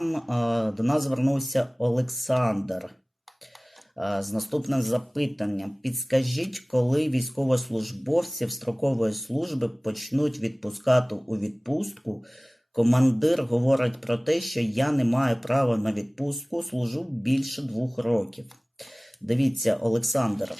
До нас звернувся Олександр е, з наступним запитанням. Підскажіть, коли військовослужбовців строкової служби почнуть відпускати у відпустку? Командир говорить про те, що я не маю права на відпустку, служу більше двох років. Дивіться, Олександр,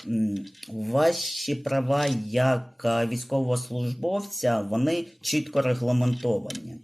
ваші права як е, військовослужбовця, вони чітко регламентовані.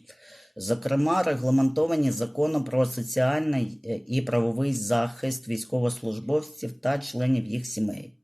Зокрема, регламентовані законом про соціальний е, і правовий захист військовослужбовців та членів їх сімей,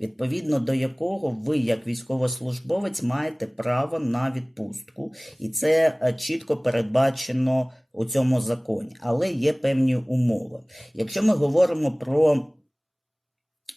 відповідно до якого ви, як військовослужбовець, маєте право на відпустку, і це е, чітко передбачено у цьому законі, але є певні умови. Якщо ми говоримо про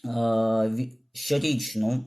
е, щорічну е,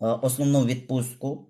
основну відпустку,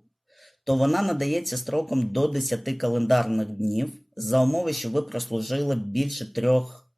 то вона надається строком до 10 календарних днів за умови, що ви прослужили більше трьох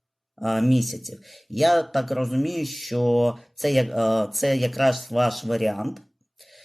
місяців. Я так розумію, що це, це якраз ваш варіант.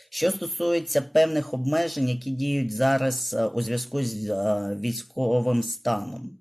Що стосується певних обмежень, які діють зараз у зв'язку з військовим станом,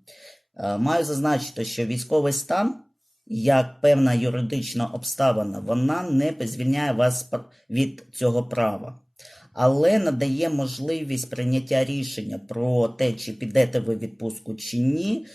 маю зазначити, що військовий стан, як певна юридична обставина, вона не звільняє вас від цього права але надає можливість прийняття рішення про те, чи підете ви відпустку чи ні,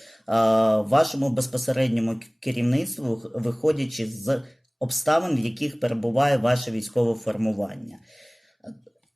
вашому безпосередньому керівництву, виходячи з обставин, в яких перебуває ваше військове формування.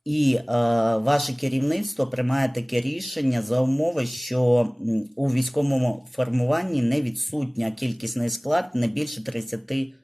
І е, ваше керівництво приймає таке рішення за умови, що у військовому формуванні не відсутня кількісний склад не більше 30%.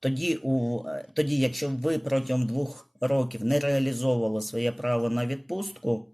Тоді, у, е, тоді, якщо ви протягом двох років не реалізовували своє право на відпустку,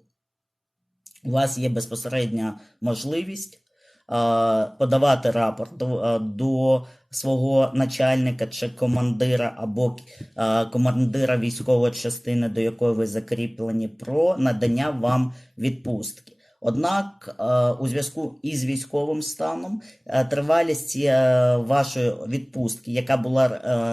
у вас є безпосередня можливість а, подавати рапорт до, а, до свого начальника чи командира або а, командира військової частини, до якої ви закріплені, про надання вам відпустки. Однак, е, у зв'язку із військовим станом е, тривалість е, вашої відпустки, яка була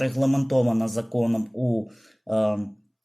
регламентована законом у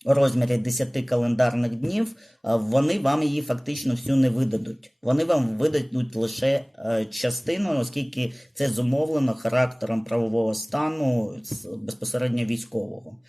розмірі 10 календарних днів, вони вам її фактично всю не видадуть. Вони вам видадуть лише частину, оскільки це зумовлено характером правового стану безпосередньо військового.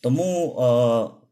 Тому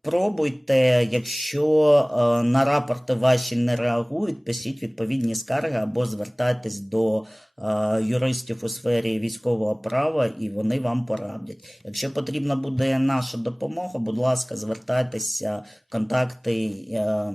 пробуйте, якщо е, на рапорти ваші не реагують, пишіть відповідні скарги або звертайтесь до е, юристів у сфері військового права, і вони вам порадять. Якщо потрібна буде наша допомога, будь ласка, звертайтеся, контакти. Е,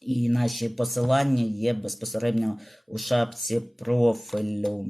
і наші посилання є безпосередньо у шапці профілю.